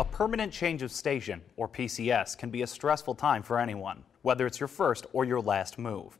A permanent change of station, or PCS, can be a stressful time for anyone, whether it's your first or your last move.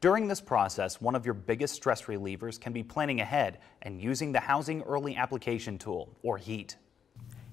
During this process, one of your biggest stress relievers can be planning ahead and using the Housing Early Application Tool, or HEAT.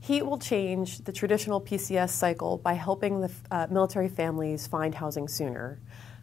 HEAT will change the traditional PCS cycle by helping the uh, military families find housing sooner.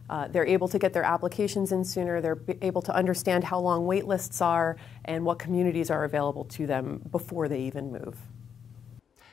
Uh, they're able to get their applications in sooner, they're able to understand how long wait lists are and what communities are available to them before they even move.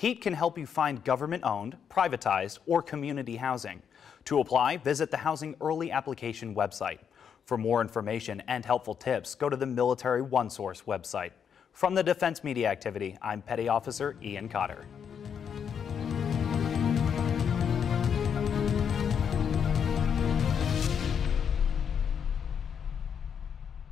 HEAT can help you find government owned, privatized, or community housing. To apply, visit the Housing Early Application website. For more information and helpful tips, go to the Military OneSource website. From the Defense Media Activity, I'm Petty Officer Ian Cotter.